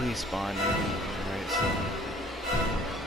respawn maybe, right? So.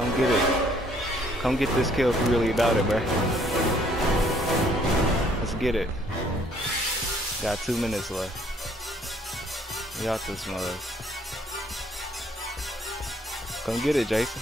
Come get it. Come get this kill if you're really about it, bruh. Let's get it. Got two minutes left. We out this mother. Come get it, Jason.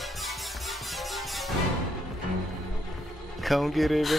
Come get it, bro.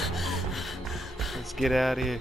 Let's get out of here.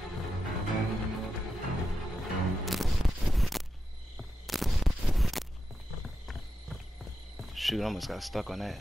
Shoot, I almost got stuck on that.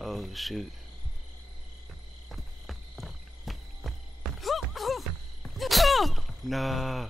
Oh, shoot. Nah.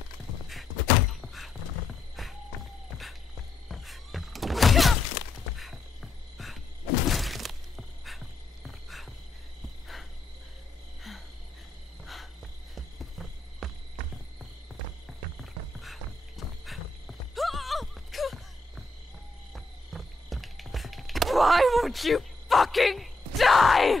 Won't you fucking die?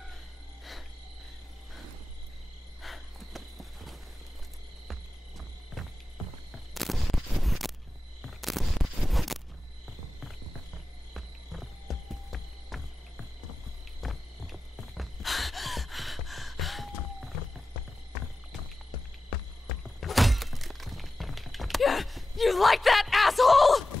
Yeah, You like that, asshole?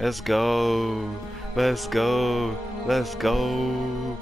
Let's go. Let's go. Let's go.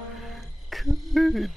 Good.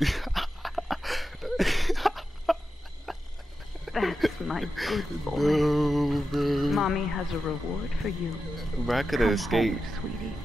That's my good boy. no, bro. Mommy has a reward for you. Bro, I could have escaped. home, sweetie.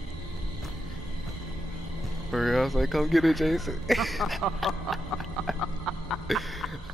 For real, I was like, come get it, Jason.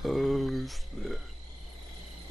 oh.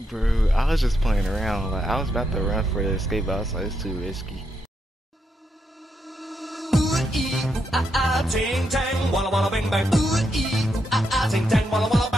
Bro, I was just playing around. Like, I was about to run for the escape, but I was like, it's too risky. Ting walla walla bang. Ooh ee ooh ah ah, ting walla walla